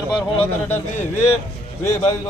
અગિયાર બાર સોળ સત્તર અઢાર વીસ વીસ વીસ બાવીસ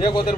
એકોતેર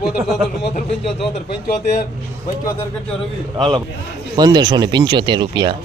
પંદરસો ને પંચોતેર રૂપિયા.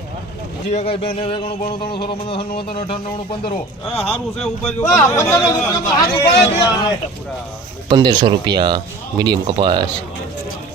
પંદરસો રૂપિયા મીડિયમ કપાસ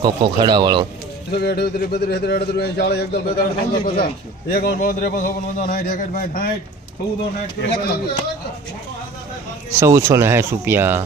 કોકો ખેડાવાળો અઠ્યાવીસ બત્રીસ તેત્રીસ અડત્રીસ ચાલીસ એકતાલીસ બેતાલીસ ત્રણસો પચાસ એકાવન બાવન ત્રેપન ચોપન પંચાવન સાઠ એકસઠ બાસઠ સાઠ ચૌદો સાઠ ચૌદસો ને સાઠ રૂપિયા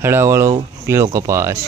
ખેડાવાળો પીળો કપાસ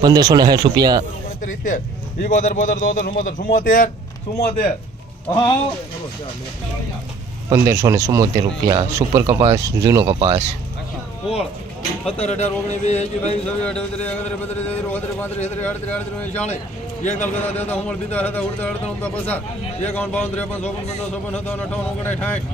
પંદરસો ને સાઠ રૂપિયા બોતેર બોતેર તોતેર ચુમ્મોતેર ચુમ્મોતેર ચુમ્મોતેર હા પંદરસો ને ચુમ્મોતેર રૂપિયા સુપર કપાસ જૂનો કપાસ સોળ સત્તર અઢાર ઓગણીસ બે એકવીસ બાવીસ છવ્વીસ અઠ્યાવીસ અગત્રીસ બત્રીસ તેત્રીસ ચોત્રીસ પાંત્રીસ છત્રીસ આડત્રીસ આડત્રીસ ચાલીસ. એકતાલ ઉમર બીતા હતા ઉડતા અડતા ઉમતા પસાર. એકાવન બાવન ત્રેપન ચોપન પંદર ચોપન સત્તાવન અઠાવન ઓગણસાઠ સાઠ.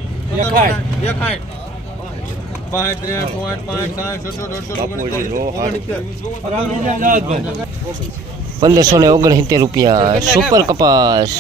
એકાઠ પાંચ ત્રેસઠ પાંચ પાંચ સાઠ અડસઠ પંદરસો ને ઓગણસિત્તેર. રૂપિયા સુપર કપાસ.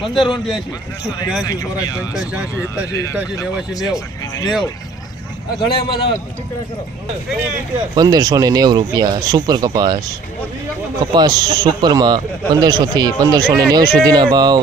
પંદર રોન બ્યાસી બ્યાસી પંચ્યાસી છ્યાસી ઇઠ્યાસી નેવાસી, નેવ. નેવ. પંદરસો ને નેવું રૂપિયા સુપર કપાસ. કપાસ સુપરમાં પંદરસોથી પંદરસો ને નેવું સુધીના ભાવ.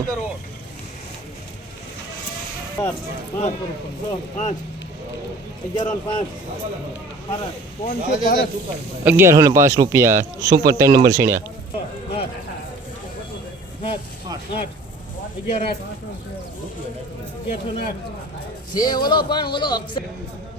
અગિયારસો ને પાંચ રૂપિયા સુપર ત્રણ નંબર સીણ્યા.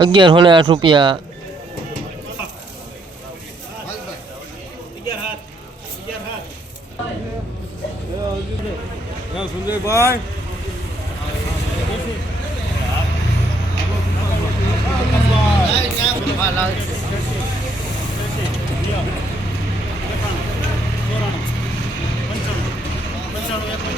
અગિયારસો ને આઠ. રૂપિયા. સુંદરભાઈ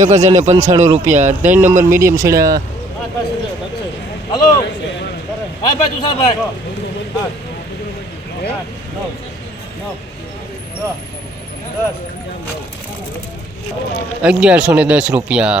એક હજાર ને પંચાણું રૂપિયા. ત્રણ નંબર મીડિયમ તુષારભાઈ અગિયારસો ને દસ રૂપિયા.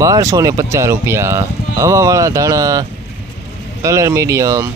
બારસો ને પચાસ રૂપિયા. હવાવાળા ધાણા, કલર મીડિયમ.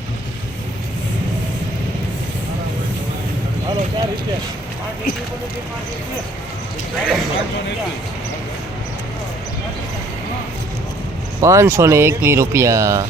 પાંચસો ને એકવીસ રૂપિયા.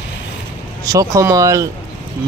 ચોખ્ખો માલ,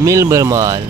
મિલબર માલ.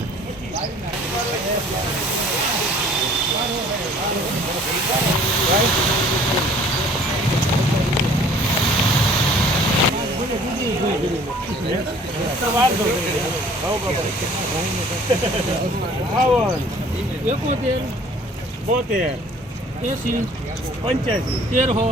બાવન એકોતેર બોતેર એસી પંચ્યાસી તેરો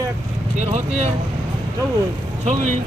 એક તેરહો તેર ચૌદ છવ્વીસ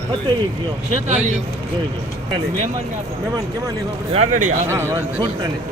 સત્યાવીસ ગયો છેતાલીસ જોઈ ચાલીસ. મહેમાન કેમાં લેવા રાડડિયા હા. સુડતાલીસ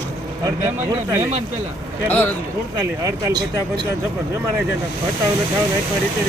સુડતાલીસ અડતાલીસ પચાસ પંચાવન છપ્પન મહેમાન આવી જાય સત્તાવન અઠાવન એકવાર રીતે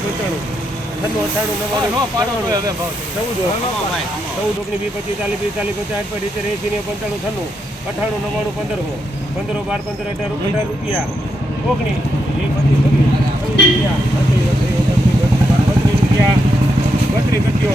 પંચાણું છન્નું અઠાણું નવ્વાણું ચૌદ ચૌદ ઓગણીસ વીસ પચીસ ચાલીસ વીસ ચાલીસ પચાસ આઠ રીતે એસી ને પંચાણું છન્નું. અઠાણું નવ્વાણું પંદરમો. પંદરો બાર પંદર અઢાર અઢાર રૂપિયા. ઓગણીસ વીસ પચીસ છવ્વીસ. છવ્વીસ રૂપિયા બત્રીસ, બત્રીસ, બત્રીસ, બત્રીસ રૂપિયા. બત્રીસ બત્રીઓ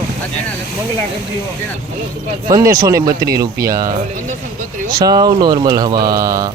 મંગલા કરી દો પંદરસો ને બત્રીસ રૂપિયા. સાવ નોર્મલ હવા.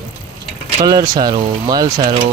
કલર સારો માલ સારો.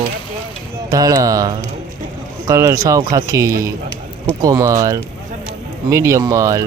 ધાણા. કલર સાવ ખાખી. ફૂકો માલ મીડિયમ માલ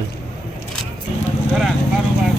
ખરા કારોબાર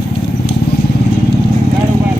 કારોબાર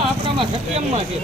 આપણામાં સત્યમમાં છે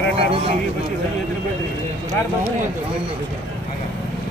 અઢાર રૂપિયા વીસ પચીસ છવ્વીસ ત્રીસ બત્રીસ બારમાં હું વાંધો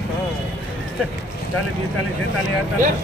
હા ચાલીસ પિસ્તાલીસ છેતાલીસ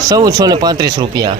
અડતાલીસ છો ને પાંત્રીસ રૂપિયા.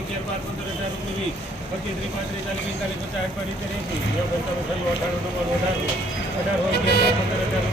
ચૌદસો બાર પંદર અઢાર ઓગણીસ વીસ પચીસ ત્રીસ પાંત્રીસ પાંત્રીસ રૂપિયા બે ચૌદસો ને પાંત્રીસ રૂપિયા ખાખી અઢાર માલ પંદર હજાર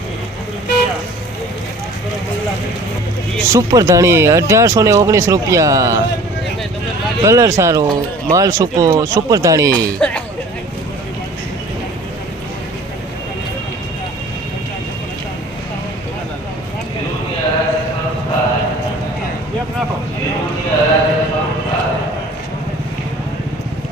રૂપિયા સુપર ધાણી અઢારસો ને ઓગણીસ રૂપિયા કલર સારો માલ સૂકો સુપર ધાણી નાખો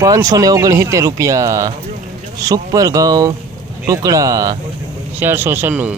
પાંચસો ને ઓગણસિત્તેર રૂપિયા. સુપર ઘઉં, ટુકડા, ચારસો સન્નું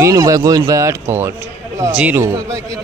વિનુભાઈ ગોવિંદભાઈ આટકોટ, જીરું,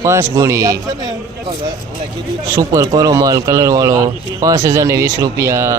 પાંચ ગુણી. સુપર કોરો માલ કલરવાળો પાંચ હજાર વીસ રૂપિયા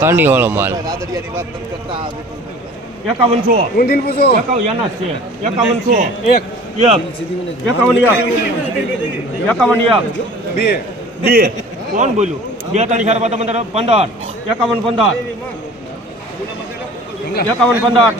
કાંડીવાળો માલ. એકાવનસો. ઊંધીન પૂછો. એકાવન છે. એકાવનસો. એક. એક એકાવન એક એકાવન એક બે. બે. કોણ બોલ્યું? બે ત્રણ ચાર પાંચ પંદર. પંદર. એકાવન પંદર. એકાવન પંદર.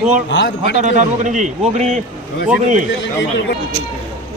સોળ સત્તર અઢાર ઓગણીસ. ઓગણીસ. ઓગણીસ.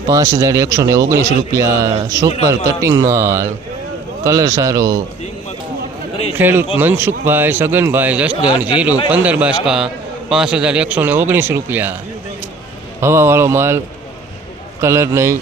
પાંચ હજાર એકસો ને ઓગણીસ રૂપિયા સુપર કટિંગ માલ. કલર સારો. ખેડૂત મનસુખભાઈ સગનભાઈ જસદણ જીરું, પંદર બાસકા, પાંચ હજાર એકસો ને ઓગણીસ રૂપિયા. હવાવાળો માલ, કલર નહીં.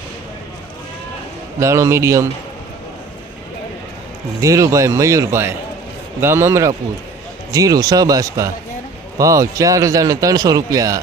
દાણો મીડિયમ. ધીરુભાઈ મયુરભાઈ, ગામ અમરાપુર. જીરું છ બાસકા. ભાવ ચાર હજાર ને ત્રણસો રૂપિયા.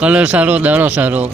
કલર સારો, દાણો સારો.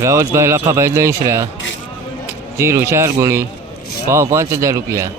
રાવતભાઈ લખાભાઈ દહીસરા. જીરું ચાર ગુણી. ભાવ પાંચ હજાર રૂપિયા.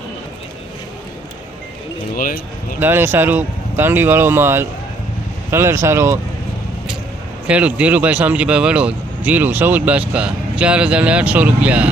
દાણે સારું કાંડીવાળો માલ કલર સારો. ખેડૂત ધીરુભાઈ શામજીભાઈ વડોદ જીરું ચૌદ બાસકા ચાર હજાર ને આઠસો રૂપિયા.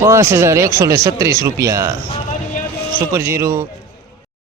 પાંચ હજાર એકસો ને છત્રીસ રૂપિયા. સુપર જીરું